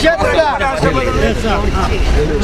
ಕ್ಷೇತ್ರದ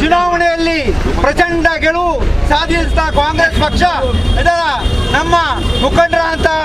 ಚುನಾವಣೆಯಲ್ಲಿ ಪ್ರಚಂಡ ಗೆಲುವು ಸಾಧಿಸಿದ ಕಾಂಗ್ರೆಸ್ ಪಕ್ಷ, ಇದರ ನಮ್ಮ ಮುಖಂಡರಾದಂತಹ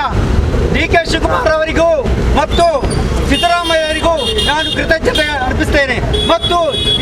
ಡಿ ಕೆ ಶಿವಕುಮಾರ್ ಅವರಿಗೂ ಮತ್ತು ಸಿದ್ದರಾಮಯ್ಯ ಅವರಿಗೂ ನಾನು ಕೃತಜ್ಞತೆ ಅರ್ಪಿಸ್ತೇನೆ. ಮತ್ತು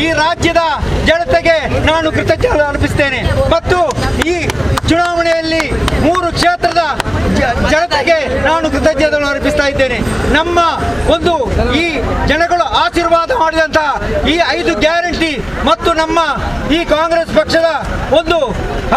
ಈ ರಾಜ್ಯದ ಜನತೆಗೆ ನಾನು ಕೃತಜ್ಞತೆ ಅರ್ಪಿಸ್ತೇನೆ. ಮತ್ತು ಈ ಚುನಾವಣೆಯಲ್ಲಿ ಮೂರು ಕ್ಷೇತ್ರದ ಜನತೆಗೆ ನಾನು ಕೃತಜ್ಞತೆಗಳನ್ನು ಅರ್ಪಿಸ್ತಾ ಇದ್ದೇನೆ. ನಮ್ಮ ಒಂದು ಈ ಜನಗಳು ಆಶೀರ್ವಾದ ಮಾಡಿದಂತಹ ಈ ಐದು ಗ್ಯಾರಂಟಿ ಮತ್ತು ನಮ್ಮ ಈ ಕಾಂಗ್ರೆಸ್ ಪಕ್ಷದ ಒಂದು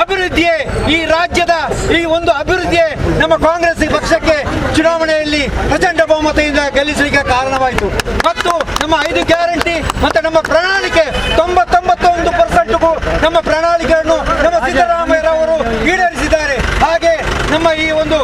ಅಭಿವೃದ್ಧಿಯೇ ಈ ರಾಜ್ಯದ ಈ ಒಂದು ಅಭಿವೃದ್ಧಿಯೇ ನಮ್ಮ ಕಾಂಗ್ರೆಸ್ ಪಕ್ಷಕ್ಕೆ ಚುನಾವಣೆಯಲ್ಲಿ ಪ್ರಚಂಡ ಬಹುಮತದಿಂದ ಗೆಲ್ಲಿಸಲಿಕ್ಕೆ ಕಾರಣವಾಯಿತು. ಮತ್ತು ನಮ್ಮ ಐದು ಗ್ಯಾರಂಟಿ ಮತ್ತು ನಮ್ಮ ಪ್ರಣಾಳಿಕೆ ತೊಂಬತ್ತೊಂಬತ್ತೊಂದು ಪರ್ಸೆಂಟ್ಗೂ ನಮ್ಮ ಪ್ರಣಾಳಿಕೆಯನ್ನು ನಮ್ಮ ಸಿದ್ದರಾಮಯ್ಯರವರು ಈಡೇರಿಸಿದ್ದಾರೆ ಹಾಗೆ ನಮ್ಮ ಈ ಒಂದು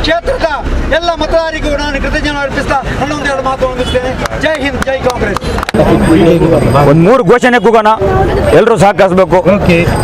ಕ್ಷೇತ್ರದ ಎಲ್ಲ ಮತದಾರರಿಗೂ ನಾನು ಕೃತಜ್ಞತೆ ಅರ್ಪಿಸ್ತಾ ನನ್ನ ಮಾತು ಹೊಂದಿಸ್ತೇನೆ. ಜೈ ಹಿಂದ್ ಜೈ ಕಾಂಗ್ರೆಸ್. ಒಂದ್ ಮೂರು ಘೋಷಣೆ ಕೂಗೋಣ. ಎಲ್ಲರೂ ಸಹಕರಿಸಬೇಕು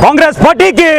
ಕಾಂಗ್ರೆಸ್ ಪಾರ್ಟಿಗೆ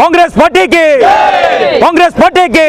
ಕಾಂಗ್ರೆಸ್ ಪಾರ್ಟಿಗೆ ಕಾಂಗ್ರೆಸ್ ಪಾರ್ಟಿಗೆ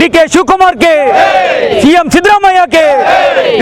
ಡಿ ಕೆ ಶಿವಕುಮಾರ್ ಕೆ ಸಿಎಂ ಸಿದ್ದರಾಮಯ್ಯ ಕೆ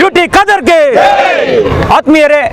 ಯು ಟಿ ಖಾದರ್ ಕೆ ಆತ್ಮೀಯರೇ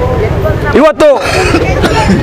ಇವತ್ತು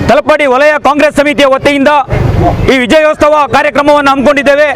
ತಲಪಾಡಿ ವಲಯ ಕಾಂಗ್ರೆಸ್ ಸಮಿತಿಯ ವತಿಯಿಂದ ಈ ವಿಜಯೋತ್ಸವ ಕಾರ್ಯಕ್ರಮವನ್ನು ಹಮ್ಮಿಕೊಂಡಿದ್ದೇವೆ.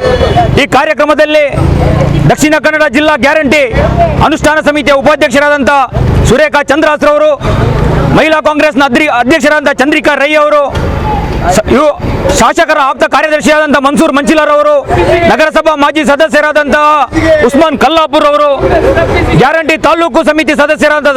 ಈ ಕಾರ್ಯಕ್ರಮದಲ್ಲಿ ದಕ್ಷಿಣ ಕನ್ನಡ ಜಿಲ್ಲಾ ಗ್ಯಾರಂಟಿ ಅನುಷ್ಠಾನ ಸಮಿತಿಯ ಉಪಾಧ್ಯಕ್ಷರಾದಂಥ ಸುರೇಖಾ ಚಂದ್ರಾಸ್ರವರು, ಮಹಿಳಾ ಕಾಂಗ್ರೆಸ್ನ ಅದ್ರಿ, ಅಧ್ಯಕ್ಷರಾದಂಥ ಚಂದ್ರಿಕಾ ರೈ ಅವರು ಇವು ಶಾಸಕರ ಆಪ್ತ ಕಾರ್ಯದರ್ಶಿಯಾದಂಥ ಮನ್ಸೂರ್ ಮಂಚಿಲಾರ್ ಅವರು, ನಗರಸಭಾ ಮಾಜಿ ಸದಸ್ಯರಾದಂತಹ ಉಸ್ಮಾನ್ ಕಲ್ಲಾಪುರ್ ಅವರು, ಗ್ಯಾರಂಟಿ ತಾಲೂಕು ಸಮಿತಿ ಸದಸ್ಯರಾದ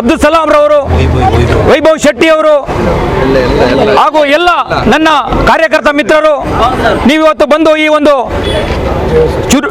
ಅಬ್ದುಲ್ ಸಲಾಂ ರವರು, ವೈಭವ್ ಶೆಟ್ಟಿ ಅವರು, ಹಾಗೂ ಎಲ್ಲ ನನ್ನ ಕಾರ್ಯಕರ್ತ ಮಿತ್ರರು, ನೀವಿವತ್ತು ಬಂದು ಈ ಒಂದು ಚುರು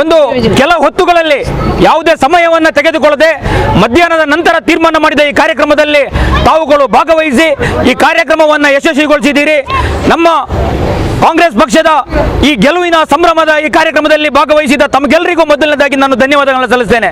ಒಂದು ಕೆಲ ಹೊತ್ತುಗಳಲ್ಲಿ ಯಾವುದೇ ಸಮಯವನ್ನು ತೆಗೆದುಕೊಳ್ಳದೆ ಮಧ್ಯಾಹ್ನದ ನಂತರ ತೀರ್ಮಾನ ಮಾಡಿದ ಈ ಕಾರ್ಯಕ್ರಮದಲ್ಲಿ ತಾವುಗಳು ಭಾಗವಹಿಸಿ ಈ ಕಾರ್ಯಕ್ರಮವನ್ನು ಯಶಸ್ವಿಗೊಳಿಸಿದ್ದೀರಿ. ನಮ್ಮ ಕಾಂಗ್ರೆಸ್ ಪಕ್ಷದ ಈ ಗೆಲುವಿನ ಸಂಭ್ರಮದ ಈ ಕಾರ್ಯಕ್ರಮದಲ್ಲಿ ಭಾಗವಹಿಸಿದ ತಮಗೆಲ್ಲರಿಗೂ ಮೊದಲನೇದಾಗಿ ನಾನು ಧನ್ಯವಾದಗಳನ್ನು ಸಲ್ಲಿಸ್ತೇನೆ.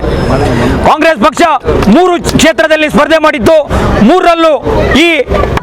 ಕಾಂಗ್ರೆಸ್ ಪಕ್ಷ ಮೂರು ಕ್ಷೇತ್ರದಲ್ಲಿ ಸ್ಪರ್ಧೆ ಮಾಡಿತ್ತು ಮೂರರಲ್ಲೂ ಈ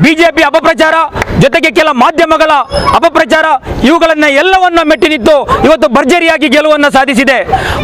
ಬಿಜೆಪಿ ಅಪಪ್ರಚಾರ, ಜೊತೆಗೆ ಕೆಲ ಮಾಧ್ಯಮಗಳ ಅಪಪ್ರಚಾರ, ಇವುಗಳನ್ನ ಎಲ್ಲವನ್ನ ಮೆಟ್ಟಿ ನಿಂತು ಇವತ್ತು ಭರ್ಜರಿಯಾಗಿ ಗೆಲುವನ್ನು ಸಾಧಿಸಿದೆ.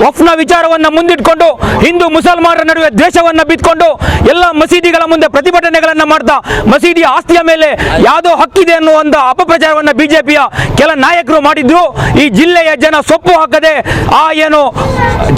ವಫ್ನ ವಿಚಾರವನ್ನ ಮುಂದಿಟ್ಕೊಂಡು, ಹಿಂದೂ ಮುಸಲ್ಮಾನರ ನಡುವೆ ದ್ವೇಷವನ್ನ ಬಿತ್ಕೊಂಡು, ಎಲ್ಲ ಮಸೀದಿಗಳ ಮುಂದೆ ಪ್ರತಿಭಟನೆಗಳನ್ನ ಮಾಡ್ತಾ, ಮಸೀದಿ ಆಸ್ತಿಯ ಮೇಲೆ ಯಾವುದೋ ಹಕ್ಕಿದೆ ಅನ್ನುವ ಒಂದು ಅಪಪ್ರಚಾರವನ್ನ ಬಿಜೆಪಿಯ ಕೆಲ ನಾಯಕರು ಮಾಡಿದ್ರು ಈ ಜಿಲ್ಲೆಯ ಜನ ಸೊಪ್ಪು ಹಾಕದೆ ಆ ಏನು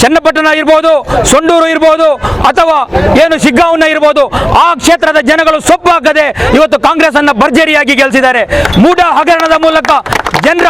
ಚನ್ನಪಟ್ಟಣ ಇರ್ಬೋದು, ಸೊಂಡೂರು ಇರ್ಬೋದು, ಅಥವಾ ಏನು ಶಿಗ್ಗಾಂವ್ನ ಇರ್ಬೋದು, ಆ ಕ್ಷೇತ್ರದ ಜನಗಳು ಸೊಪ್ಪು ಹಾಕದೆ ಇವತ್ತು ಕಾಂಗ್ರೆಸ್ ಅನ್ನ ಭರ್ಜರಿಯಾಗಿ ಗೆಲ್ಲಿಸಿದ್ದಾರೆ ಮೂಢ ಹಗರಣದ ಮೂಲಕ ಜನರ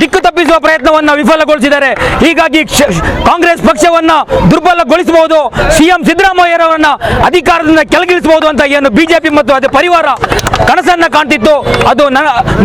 ದಿಕ್ಕು ತಪ್ಪಿಸುವ ಪ್ರಯತ್ನವನ್ನ ವಿಫಲಗೊಳಿಸಿದ್ದಾರೆ. ಹೀಗಾಗಿ ಕಾಂಗ್ರೆಸ್ ಪಕ್ಷವನ್ನ ದುರ್ಬಲಗೊಳಿಸಬಹುದು, ಸಿಎಂ ಸಿದ್ದರಾಮಯ್ಯರವರನ್ನ ಅಧಿಕಾರದಿಂದ ಕೆಳಗಿಳಿಸಬಹುದು ಅಂತ ಏನು ಬಿಜೆಪಿ ಮತ್ತು ಅದೇ ಪರಿವಾರ ಕನಸನ್ನ ಕಾಣ್ತಿತ್ತು. ಅದು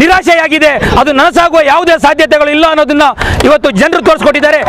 ನಿರಾಶೆಯಾಗಿದೆ. ಅದು ನನಸಾಗುವ ಯಾವುದೇ ಸಾಧ್ಯತೆಗಳು ಇಲ್ಲ ಅನ್ನೋದನ್ನ ಇವತ್ತು ಜನರು ತೋರಿಸ್ಕೊಟ್ಟಿದ್ದಾರೆ.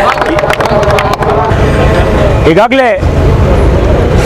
ಈಗಾಗಲೇ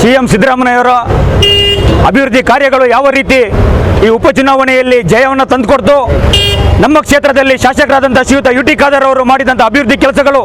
ಸಿ ಎಂ ಸಿದ್ದರಾಮಯ್ಯವರ ಅಭಿವೃದ್ಧಿ ಕಾರ್ಯಗಳು ಯಾವ ರೀತಿ ಈ ಉಪಚುನಾವಣೆಯಲ್ಲಿ ಜಯವನ್ನು ತಂದುಕೊಡ್ತು? ನಮ್ಮ ಕ್ಷೇತ್ರದಲ್ಲಿ ಶಾಸಕರಾದಂಥ ಶ್ರೀಯುತ ಯು ಟಿ ಖಾದರ್ ಅವರು ಮಾಡಿದಂಥ ಅಭಿವೃದ್ಧಿ ಕೆಲಸಗಳು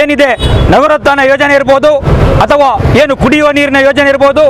ಏನಿದೆ? ನವರತ್ನ ಯೋಜನೆ ಇರ್ಬೋದು ಅಥವಾ ಏನು ಕುಡಿಯುವ ನೀರಿನ ಯೋಜನೆ ಇರ್ಬೋದು?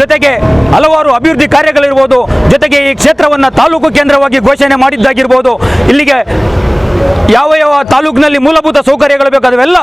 ಜೊತೆಗೆ ಹಲವಾರು ಅಭಿವೃದ್ಧಿ ಕಾರ್ಯಗಳಿರ್ಬೋದು. ಜೊತೆಗೆ ಈ ಕ್ಷೇತ್ರವನ್ನು ತಾಲೂಕು ಕೇಂದ್ರವಾಗಿ ಘೋಷಣೆ ಮಾಡಿದ್ದಾಗಿರ್ಬೋದು. ಇಲ್ಲಿಗೆ ಯಾವ ಯಾವ ತಾಲೂಕಿನಲ್ಲಿ ಮೂಲಭೂತ ಸೌಕರ್ಯಗಳು ಬೇಕು ಅದವೆಲ್ಲ,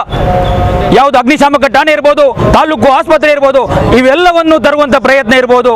ಯಾವುದು ಅಗ್ನಿಶಾಮಕ ಠಾಣೆ ಇರ್ಬೋದು, ತಾಲೂಕು ಆಸ್ಪತ್ರೆ ಇರ್ಬೋದು, ಇವೆಲ್ಲವನ್ನು ತರುವಂತ ಪ್ರಯತ್ನ ಇರ್ಬೋದು.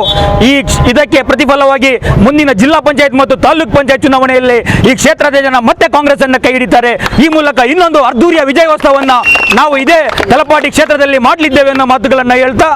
ಈ ಇದಕ್ಕೆ ಪ್ರತಿಫಲವಾಗಿ ಮುಂದಿನ ಜಿಲ್ಲಾ ಪಂಚಾಯತ್ ಮತ್ತು ತಾಲೂಕು ಪಂಚಾಯತ್ ಚುನಾವಣೆಯಲ್ಲಿ ಈ ಕ್ಷೇತ್ರದ ಜನ ಮತ್ತೆ ಕಾಂಗ್ರೆಸ್ ಅನ್ನ ಕೈ ಹಿಡಿತಾರೆ. ಈ ಮೂಲಕ ಇನ್ನೊಂದು ಅದ್ಧೂರಿಯ ವಿಜಯೋತ್ಸವನ್ನ ನಾವು ಇದೇ ತಲಪಾಟಿ ಕ್ಷೇತ್ರದಲ್ಲಿ ಮಾಡಲಿದ್ದೇವೆ ಅನ್ನೋ ಮಾತುಗಳನ್ನ ಹೇಳ್ತಾ,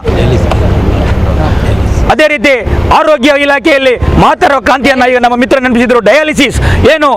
ಅದೇ ರೀತಿ ಆರೋಗ್ಯ ಇಲಾಖೆಯಲ್ಲಿ ಮಾತಾಡುವ ಕ್ರಾಂತಿಯನ್ನ ಈಗ ನಮ್ಮ ಮಿತ್ರ ನೆನಪಿಸಿದ್ರು, ಡಯಾಲಿಸಿಸ್. ಏನು?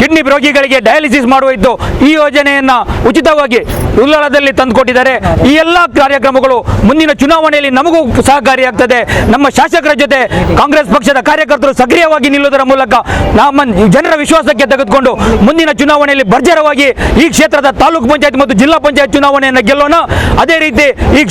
ಕಿಡ್ನಿ ರೋಗಿಗಳಿಗೆ ಡಯಾಲಿಸಿಸ್ ಮಾಡುವ ಇದ್ದು ಈ ಯೋಜನೆಯನ್ನ ಉಚಿತವಾಗಿ ಉಲ್ಲಳದಲ್ಲಿ ತಂದುಕೊಟ್ಟಿದ್ದಾರೆ. ಈ ಎಲ್ಲ ಕಾರ್ಯಕ್ರಮಗಳು ಮುಂದಿನ ಚುನಾವಣೆಯಲ್ಲಿ ನಮಗೂ ಸಹಕಾರಿಯಾಗ್ತದೆ. ನಮ್ಮ ಶಾಸಕರ ಜೊತೆ ಕಾಂಗ್ರೆಸ್ ಪಕ್ಷದ ಕಾರ್ಯಕರ್ತರು ಸಕ್ರಿಯವಾಗಿ ನಿಲ್ಲುವುದರ ಮೂಲಕ ನಮ್ಮ ಜನರ ವಿಶ್ವಾಸಕ್ಕೆ ತೆಗೆದುಕೊಂಡು ಮುಂದಿನ ಚುನಾವಣೆಯಲ್ಲಿ ಭರ್ಜರವಾಗಿ ಈ ಕ್ಷೇತ್ರದ ತಾಲೂಕು ಪಂಚಾಯತ್ ಮತ್ತು ಜಿಲ್ಲಾ ಪಂಚಾಯತ್ ಚುನಾವಣೆಯನ್ನು ಗೆಲ್ಲೋಣ. ಅದೇ ರೀತಿ ಈ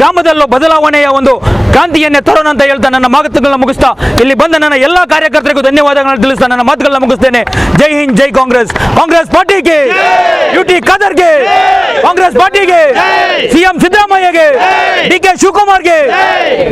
ಗ್ರಾಮದಲ್ಲೂ ಬದಲಾವಣೆಯ ಒಂದು ಕ್ರಾಂತಿಯನ್ನೇ ತರೋಣ ಅಂತ ಹೇಳ್ತಾ ನನ್ನ ಮಾತುಗಳನ್ನ ಮುಗಿಸ್ತಾ ಇಲ್ಲಿ ಬಂದ ನನ್ನ ಎಲ್ಲ ಕಾರ್ಯಕರ್ತರಿಗೂ ಧನ್ಯವಾದಗಳನ್ನು ತಿಳಿಸ್ತಾ ನನ್ನ ಮಾತುಗಳನ್ನ ಮುಗಿಸ್ತೇನೆ. ಜೈ ಹಿಂದ್ ಜೈ ಕಾಂಗ್ರೆಸ್. ಕಾಂಗ್ರೆಸ್ ಪಾರ್ಟಿಗೆ ಯುಟಿ ಖಾದರ್ಗೆ ಕಾಂಗ್ರೆಸ್ ಪಾರ್ಟಿಗೆ ಸಿಎಂ ಸಿದ್ದರಾಮಯ್ಯಗೆ ಡಿ ಕೆ ಶಿವಕುಮಾರ್ಗೆ.